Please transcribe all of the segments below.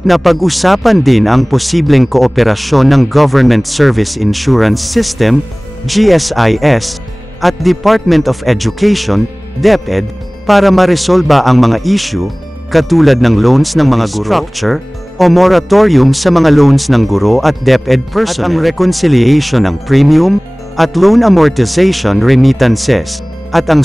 Napag-usapan din ang posibleng kooperasyon ng Government Service Insurance System, GSIS, at Department of Education, DepEd, para maresolba ang mga issue, katulad ng loans ng mga guro, structure, o moratorium sa mga loans ng guro at DepEd personnel, at ang reconciliation ng premium, at loan amortization remittances, at ang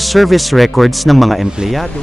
service records ng mga empleyado.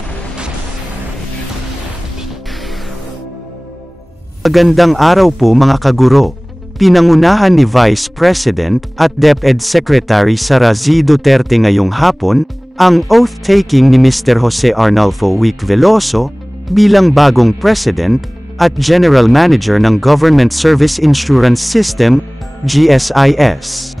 Magandang araw po mga kaguro. Pinangunahan ni Vice President at DepEd Secretary Sara Z. Duterte ngayong hapon, ang oath-taking ni Mr. Jose Arnalfo Wick Veloso, bilang bagong President, at General Manager ng Government Service Insurance System, GSIS.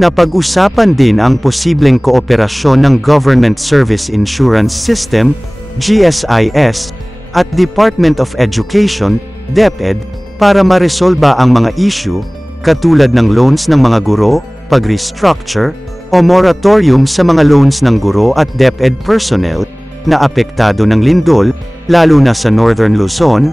Napag-usapan din ang posibleng kooperasyon ng Government Service Insurance System, GSIS, at Department of Education, DepEd, para maresolba ang mga issue, katulad ng loans ng mga guro, pag-restructure, o moratorium sa mga loans ng guro at DepEd personnel, na apektado ng lindol, lalo na sa Northern Luzon,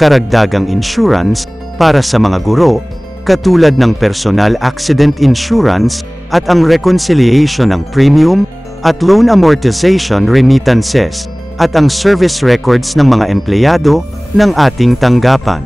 karagdagang insurance, para sa mga guro, katulad ng personal accident insurance, at ang reconciliation ng premium, at loan amortization remittances, at ang service records ng mga empleyado, ng ating tanggapan.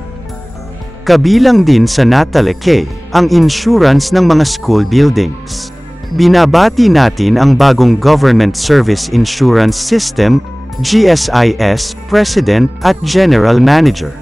Kabilang din sa Nataleke, ang insurance ng mga school buildings. Binabati natin ang bagong Government Service Insurance System, GSIS, President at General Manager.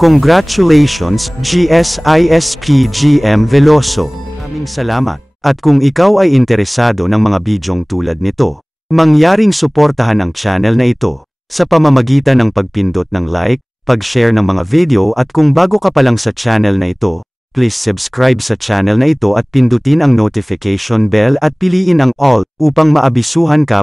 Congratulations, GSIS-PGM Veloso. Maraming salamat. At kung ikaw ay interesado ng mga bidyong tulad nito, mangyaring suportahan ang channel na ito sa pamamagitan ng pagpindot ng like, pag-share ng mga video at kung bago ka pa lang sa channel na ito, please subscribe sa channel na ito at pindutin ang notification bell at piliin ang all upang maabisuhan ka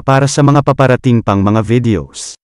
para sa mga paparating pang mga videos.